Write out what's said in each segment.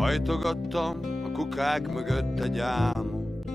Hajtogattam a kukák mögött egy álmot.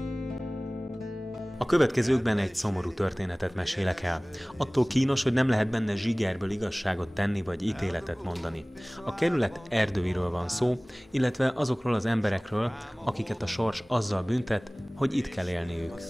A következőkben egy szomorú történetet mesélek el. Attól kínos, hogy nem lehet benne zsigerből igazságot tenni vagy ítéletet mondani. A kerület erdőiről van szó, illetve azokról az emberekről, akiket a sors azzal büntet, hogy itt kell élniük.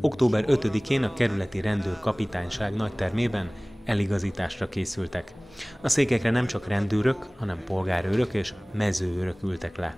Október 5-én a kerületi rendőrkapitányság nagy termében eligazításra készültek. A székekre nem csak rendőrök, hanem polgárőrök és mezőőrök ültek le.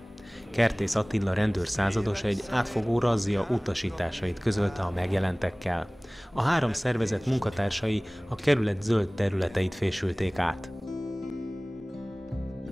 Kertész Attila rendőr százados egy átfogó razzia utasításait közölte a megjelentekkel. A három szervezet munkatársai a kerület zöld területeit fésülték át.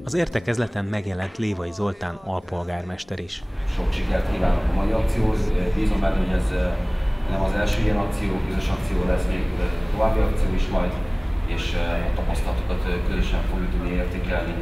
Az értekezleten megjelent Lévai Zoltán alpolgármester is. Sok sikert kívánok a mai akcióhoz. Bízom benne, hogy ez nem az első ilyen akció, közös akció lesz, még további akció is majd, és a tapasztalatokat közösen fogjuk tudni értékelni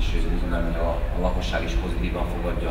és bízom hogy a, a lakosság is pozitívan fogadja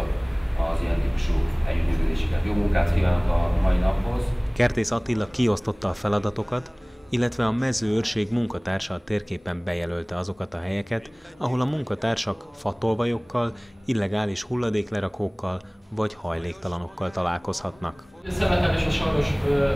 az ilyen típusú együttműködéseket. Jó munkát kívánok a mai naphoz! Kertész Attila kiosztotta a feladatokat, illetve a mezőőrség munkatársa a térképen bejelölte azokat a helyeket, ahol a munkatársak fatolvajokkal, illegális hulladéklerakókkal vagy hajléktalanokkal találkozhatnak. A szemetel és a sajnos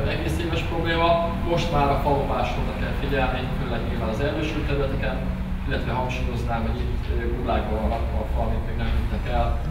egész éves probléma, most már a falopásokra kell figyelni, főleg nyilván az erdősült területeken, illetve hangsúlyoznám, hogy itt gublákban van a fal, amit még nem vittek el.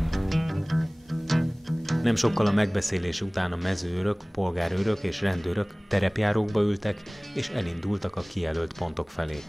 Nem sokkal a megbeszélés után a mezőőrök, polgárőrök és rendőrök terepjárókba ültek, és elindultak a kijelölt pontok felé.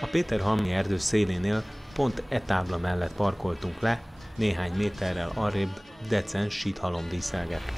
A Péter Halmi erdő szélénél pont e tábla mellett parkoltunk le, néhány méterrel arrébb decens síthalom díszelgett.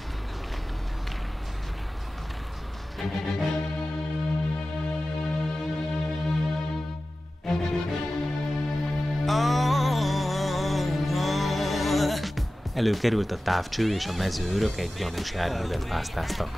Előkerült a távcső és a mezőőrök egy gyanús járművet pásztáztak.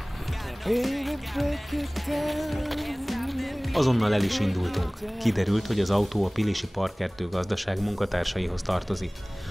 Azonnal el is indultunk. Kiderült, hogy az autó a Pilisi Parkertő gazdaság munkatársaihoz tartozik.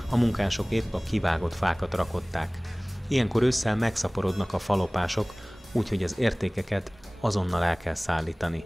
A munkások épp a kivágott fákat rakották. Ilyenkor ősszel megszaporodnak a falopások, úgyhogy az értékeket azonnal el kell szállítani.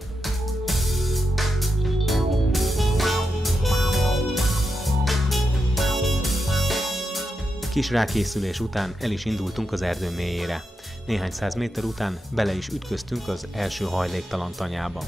Kis rákészülés után el is indultunk az erdő mélyére. Néhány száz méter után bele is ütköztünk az első hajléktalan tanyába.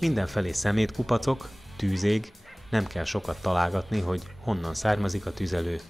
Mindenfelé szemétkupacok, tűzég, nem kell sokat találgatni, hogy honnan származik a tüzelő.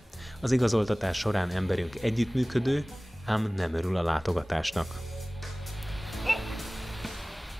Az igazoltatás során emberünk együttműködő, ám nem örül a látogatásnak.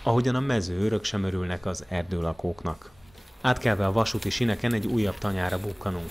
Ahogyan a mezőőrök sem örülnek az erdőlakóknak. Átkelve a vasúti sineken egy újabb tanyára bukkanunk.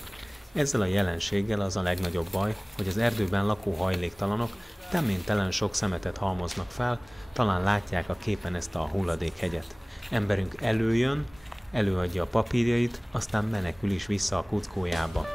Ezzel a jelenséggel az a legnagyobb baj, hogy az erdőben lakó hajléktalanok teménytelen sok szemetet halmoznak fel, talán látják a képen ezt a hulladékhegyet. Emberünk előjön, előadja a papírjait, aztán menekül is vissza a kuckójába.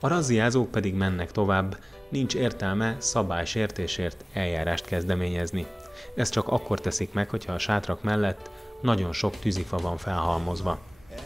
A razziázók pedig mennek tovább, nincs értelme szabálysértésért eljárást kezdeményezni. Ezt csak akkor teszik meg, hogyha a sátrak mellett nagyon sok tűzifa van felhalmozva.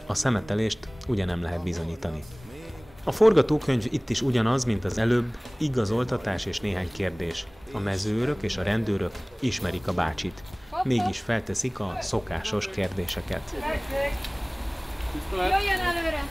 A szemetelést ugye nem lehet bizonyítani. A forgatókönyv itt is ugyanaz, mint az előbb, igazoltatás és néhány kérdés. A mezőrök és a rendőrök ismerik a bácsit, mégis felteszik a szokásos kérdéseket. Jöjjön előre!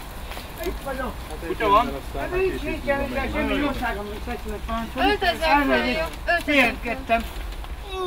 Itt vagyok. Kutya van? Hát nincs, nincsen, de semmi jóságom, hogy feszülök parancsolni. Öltözök fel, jó? Öltözök fel.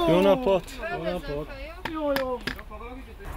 Jó napot! Jó napot! Jó, jó.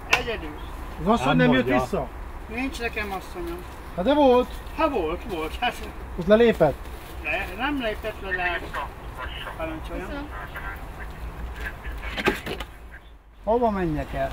Egyedül. Az asszony nem jött vissza? Nincs nekem asszonyom. Hát de volt. Hát volt, volt. Hát... Ott lelépett? Le, nem lépett le, lehet. Parancsoljon. Hova menjek el?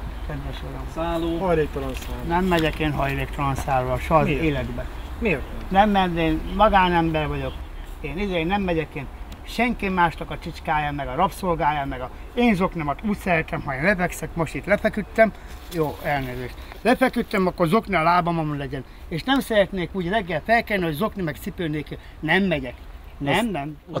kedves uram. Szálló. Hajléktalan szálló. Nem megyek én hajléktalan szállóra, soha az életbe. Miért? Nem, mert én magánember vagyok. Én izé nem megyek én senki másnak a csicskáján, meg a rabszolgáján, meg a én zoknemat úgy szeretem, ha én lefekszek, most itt lefeküdtem, jó, elnézést. Lefeküdtem, akkor zokni a lábamon legyen. És nem szeretnék úgy reggel felkelni, hogy zokni meg cipő nélkül. Nem megyek. Nem, nem. A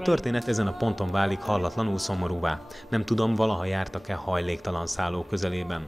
történet ezen a ponton válik hallatlanul szomorúvá. Nem tudom, valaha jártak-e hajléktalan szálló közelében.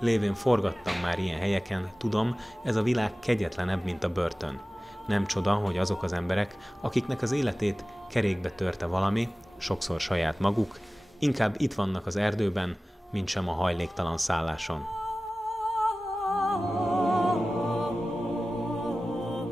Lévén forgattam már ilyen helyeken, tudom, ez a világ kegyetlenebb, mint a börtön. Nem csoda, hogy azok az emberek, akiknek az életét kerékbe törte valami, sokszor saját maguk, inkább itt vannak az erdőben, mint sem a hajléktalan szálláson.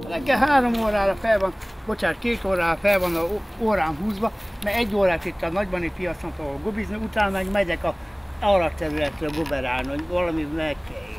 Reggel három órára fel van, bocsánat, két órára fel van a órám húzva, mert egy órát itt a nagybani piacon ahol gubizni, utána meg megyek a arra területre goberálni, hogy valami meg kell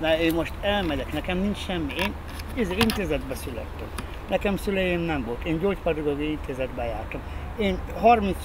De én most elmegyek, nekem nincs semmi. Én ez intézetbe születtem. Nekem szüleim nem volt. Én gyógypedagógiai intézetbe jártam. Én 30,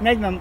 40,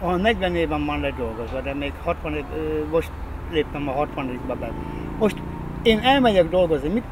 a 40 éven van ledolgozva, de még 60 év, most léptem a 60 be. Most én elmegyek dolgozni, mit,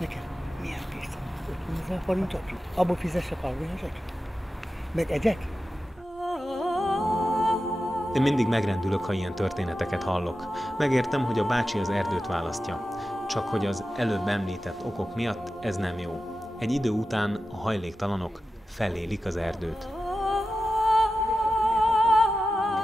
nekem milyen pénz? 50 ezer forintot? Abból fizessek alvihezek? Meg egyek? Én mindig megrendülök, ha ilyen történeteket hallok. Megértem, hogy a bácsi az erdőt választja. Csak hogy az előbb említett okok miatt ez nem jó. Egy idő után a hajléktalanok felélik az erdőt.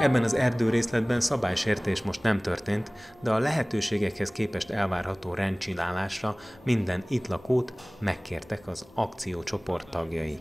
Ebben az erdőrészletben szabálysértés most nem történt, de a lehetőségekhez képest elvárható rendcsinálásra minden itt lakót megkértek az akciócsoport tagjai.